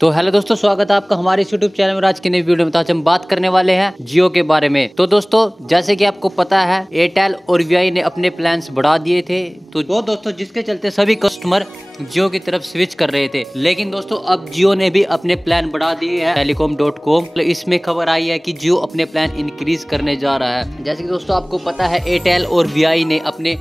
तो हेलो दोस्तों, स्वागत है आपका हमारे यूट्यूब चैनल में आज की नई वीडियो में तो आज हम बात करने वाले हैं जियो के बारे में। तो दोस्तों, जैसे कि आपको पता है एयरटेल और वी ने अपने प्लान्स बढ़ा दिए थे। तो वो दोस्तों, जिसके चलते सभी कस्टमर जियो की तरफ़ स्विच कर रहे थे। लेकिन दोस्तों, अब जियो ने भी अपने प्लान बढ़ा दिए हैं टेलीकॉम डॉट कॉम इसमें खबर आई है कि जियो अपने प्लान इंक्रीज करने जा रहा है। जैसे कि दोस्तों, आपको पता है एयरटेल और वीआई ने अपने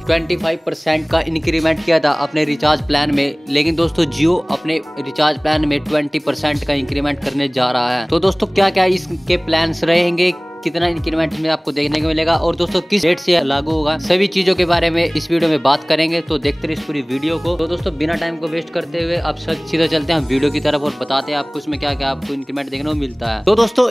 25 परसेंट का इंक्रीमेंट किया था अपने रिचार्ज प्लान में। लेकिन दोस्तों, जियो अपने रिचार्ज प्लान में ट्वेंटी परसेंट का इंक्रीमेंट करने जा रहा है। तो दोस्तों क्या क्या इसके प्लान्स रहेंगे? कितना इंक्रीमेंट में आपको देखने को मिलेगा और दोस्तों, किस डेट से लागू होगा, सभी चीज़ों के बारे में इस वीडियो में बात करेंगे तो देखते रहे इस पूरी वीडियो को। तो दोस्तों, बिना टाइम को वेस्ट करते हुए आप सीधा चलते हैं वीडियो की तरफ़ और बताते हैं आपको इसमें क्या क्या आपको इंक्रीमेंट देखने को मिलता है। तो दोस्तों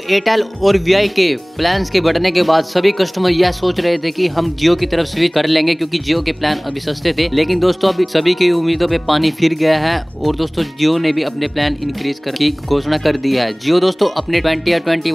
एयरटेल और वी के प्लान के बढ़ने के बाद सभी कस्टमर यह सोच रहे थे की हम जियो की तरफ़ स्विच कर लेंगे, क्यूँकी जियो के प्लान अभी सस्ते थे। लेकिन दोस्तों, अभी सभी की उम्मीदों पे पानी फिर गया है और दोस्तों जियो ने भी अपने प्लान इंक्रीज कर की घोषणा कर दी है। जियो दोस्तों, अपने ट्वेंटी या ट्वेंटी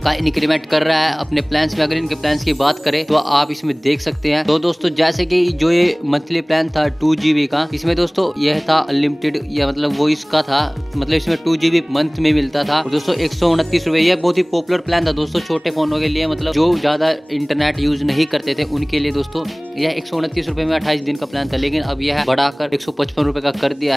का इंक्रीमेंट कर रहा है, अपने प्लान में अगर इनके प्लान की बात करें तो आप इसमें देख सकते हैं। तो दोस्तों, जैसे कि जो ये मंथली प्लान था टू का, इसमें दोस्तों, यह था अनलिमिटेड या मतलब वो इसका था मतलब इसमें टू मंथ में मिलता था। और दोस्तों, एक सौ उनतीस रुपए, यह बहुत ही पॉपुलर प्लान था दोस्तों, छोटे फोनों के लिए मतलब जो ज़्यादा इंटरनेट यूज़ नहीं करते थे, उनके लिए दोस्तों। यह एक सौ उनतीस में अट्ठाईस दिन का प्लान था, लेकिन अब यह बढ़ाकर एक सौ पचपन का कर दिया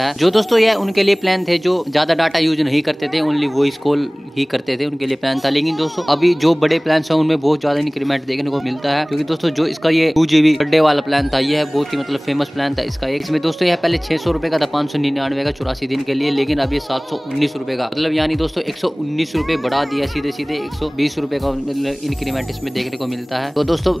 है। जो दोस्तों, यह उनके लिए प्लान थे, जो ज़्यादा डाटा यूज़ नहीं करते थे ओनली वॉइस कॉल ही करते थे, उनके लिए प्लान था। लेकिन दोस्तों, अभी जो बड़े प्लान है, उनमें बहुत ज़्यादा इंक्रीमेंट देखने को मिलता है, क्योंकि दोस्तों, जो इसका ये टू जीबी डे वाला प्लान था, यह बहुत ही मतलब फ़ेमस प्लान था इसका एक। इसमें दोस्तों, यह पहले छह सौ रुपए का था, पाँच सौ निन्यानवे का, चौरासी दिन के लिए, लेकिन अब ये सात सौ उन्नीस रुपए का। मतलब यानी दोस्तों, एक सौ उन्नीस रुपए बढ़ा दिया सीधे सीधे एक सौ बीस रुपए का मतलब इंक्रीमेंट इसमें देखने को मिलता है। तो दोस्तों,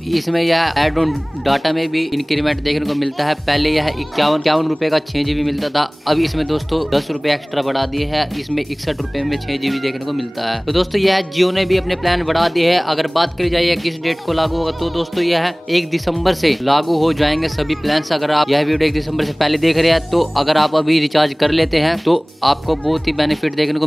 इसमें यह एड ऑन डाटा में भी इंक्रीमेंट देखने को मिलता है। पहले यह इक्यावन इक्यावन रुपए का छह जीबी मिलता था। अब इसमें दोस्तों दस रुपए एक्स्ट्रा बढ़ा दिए है। इसमें इकसठ रुपए में छह जीबी देखने को मिलता है। तो दोस्तों यह जियो ने भी अपने प्लान बढ़ा दिए है। अगर बात करी जाए किस डेट को लागू होगा तो दोस्तों यह एक दिसंबर से लागू हो जाएँगे सभी प्लान अगर आप यह वीडियो एक दिसंबर से पहले देख रहे हैं तो अगर आप अभी रिचार्ज कर लेते हैं तो आपको बहुत ही बेनिफिट देखने को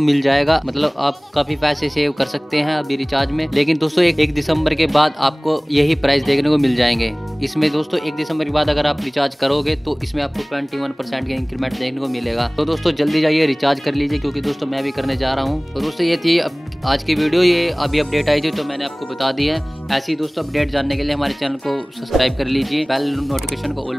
मिल जाएगा। मतलब आप काफ़ी पैसे सेव कर सकते हैं अभी रिचार्ज में। लेकिन दोस्तों एक, एक दिसंबर के बाद आपको यही प्राइस देखने को मिल जाएँगे। इसमें दोस्तों, एक दिसंबर के बाद अगर आप रिचार्ज करोगे तो इसमें आपको ट्वेंटी वन परसेंट का इंक्रीमेंट देखने को मिलेगा। तो दोस्तों, जल्दी जाइए रिचार्ज कर लीजिए, क्योंकि दोस्तों, मैं भी करने जा रहा हूँ। तो दोस्तों ये थी अब आज की वीडियो ये अभी अपडेट आई थी तो मैंने आपको बता दी है। ऐसी दोस्तों अपडेट जानने के लिए हमारे चैनल को सब्सक्राइब कर लीजिए बेल नोटिफिकेशन को ऑल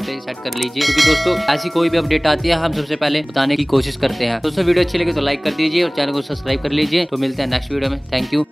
पे सेट कर लीजिए। क्योंकि दोस्तों, ऐसी कोई भी अपडेट आती है, हम सबसे पहले बताने की कोशिश करते हैं। दोस्तों वीडियो अच्छी लगे तो लाइक कर दीजिए और चैनल को सब्सक्राइब कर लीजिए। तो मिलते हैं नेक्स्ट वीडियो में। Thank you